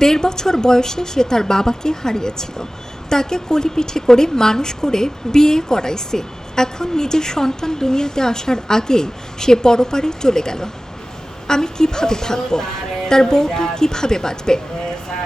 দেড় বছর বয়সে সে তার বাবাকে হারিয়েছিল। তাকে কলিপিঠে করে মানুষ করে বিয়ে করাইছে। এখন নিজের সন্তান দুনিয়াতে আসার আগেই সে পরপারে চলে গেল। আমি কীভাবে থাকব? তার বউটা কীভাবে বাঁচবে?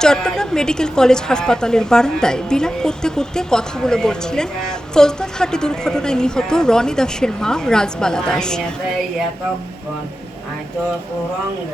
চট্টগ্রাম মেডিকেল কলেজ হাসপাতালের বারান্দায় বিলাপ করতে করতে কথাগুলো বলছিলেন ফৌজদারহাটি দুর্ঘটনায় নিহত রনি দাসের মা রাজবালা দাস।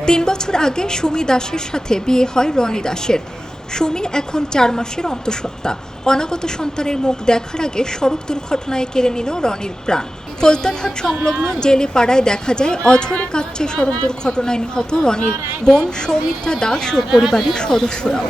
তিন বছর আগে সুমি দাসের সাথে বিয়ে হয় রনি দাসের। সুমি এখন চার মাসের অন্তঃসত্ত্বা। অনাগত সন্তানের মুখ দেখার আগে সড়ক দুর্ঘটনায় কেড়ে নিল রনির প্রাণ। ফৌজদারহাট সংলগ্ন জেলে পাড়ায় দেখা যায় অঝরে কাচ্ছে সড়ক দুর্ঘটনায় নিহত রনির বোন সৌমিত্রা দাস ও পরিবারের সদস্যরাও।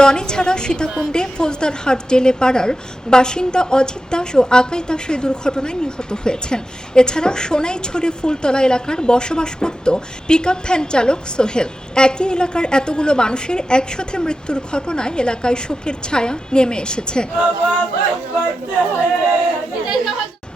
রনি ছাড়া সীতাকুণ্ডে ফৌজদারহাট জেলে পাড়ার বাসিন্দা অজিত দাস ও আকাই দাস এই দুর্ঘটনায় নিহত হয়েছেন। এছাড়া সোনাইছড়ি ফুলতলা এলাকার বসবাস করত পিকআপ ভ্যান চালক সোহেল। একই এলাকার এতগুলো মানুষের একসাথে মৃত্যুর ঘটনায় এলাকায় শোকের ছায়া নেমে এসেছে।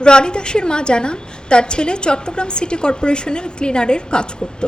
রনি দাসের মা জানান, তার ছেলে চট্টগ্রাম সিটি কর্পোরেশনের ক্লিনারের কাজ করত।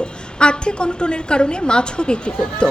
আর্থিক অনটনের কারণে মাছও বিক্রি করত।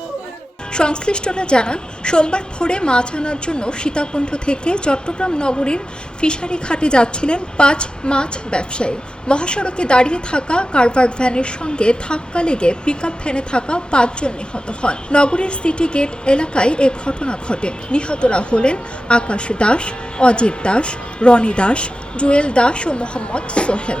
সংশ্লিষ্টরা জানান, সোমবার ভোরে মাছ আনার জন্য সীতাকুণ্ড থেকে চট্টগ্রাম নগরীর ফিশারি ঘাটে যাচ্ছিলেন পাঁচ মাছ ব্যবসায়ী। মহাসড়কে দাঁড়িয়ে থাকা কারভার ভ্যানের সঙ্গে ধাক্কা লেগে পিকআপ ভ্যানে থাকা পাঁচজন নিহত হন। নগরীর সিটি গেট এলাকায় এ ঘটনা ঘটে। নিহতরা হলেন আকাশ দাস, অজিত দাস, রনি দাস জুয়েল দাস ও মোহাম্মদ সোহেল।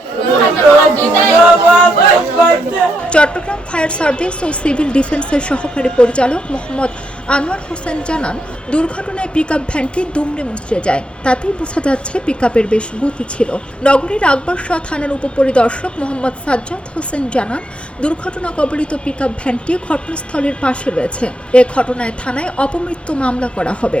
চট্টগ্রাম ফায়ার সার্ভিস ও সিভিল ডিফেন্সের সহকারী পরিচালক মোহাম্মদ আনোয়ার হোসেন জানান, দুর্ঘটনায় পিকআপ ভ্যানটি দুমড়ে মুচড়ে যায়। তাতেই বোঝা যাচ্ছে পিকআপের বেশ গতি ছিল। নগরীর আকবর শাহ থানার উপপরিদর্শক মোহাম্মদ সাজ্জাদ হোসেন জানান, দুর্ঘটনা কবলিত পিকআপ ভ্যানটি ঘটনাস্থলের পাশে রয়েছে। এ ঘটনায় থানায় অপমৃত্যু মামলা করা হবে।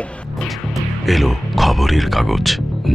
এলো খবরের কাগজ।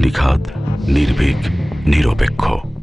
নিখাদ নির্ভীক নিরপেক্ষ।